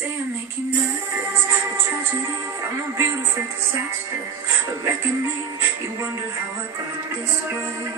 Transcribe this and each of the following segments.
Say I'm making nervous, a tragedy. I'm a beautiful disaster, a reckoning. You wonder how I got this way.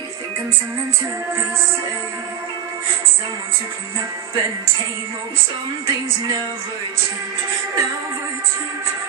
You think I'm someone to be saved, someone to clean up and tame. Oh, some things never change, never change.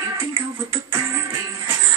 You think I would look pretty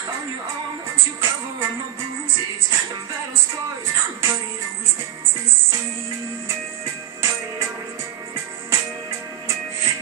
on your arm once you cover up my bruises and battle scars, but it always ends the same.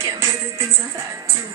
Can't bear the things I've had to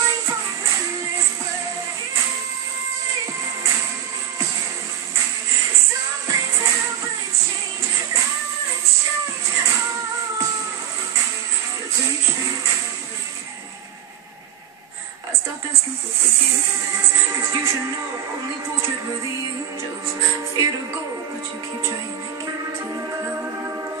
for forgiveness, cause you should know only tread where the angels fear to go, but you keep trying to get too close.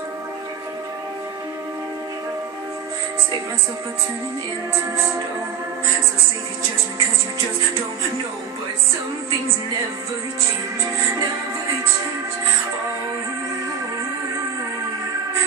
Save myself by turning into stone. So save your judgment, cause you just don't know. But some things never change, never change. Oh,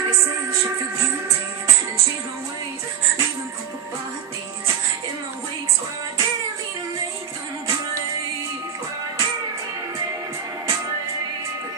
they say I should feel guilty and change my ways,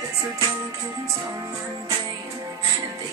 They're so delicate and so mundane, and they.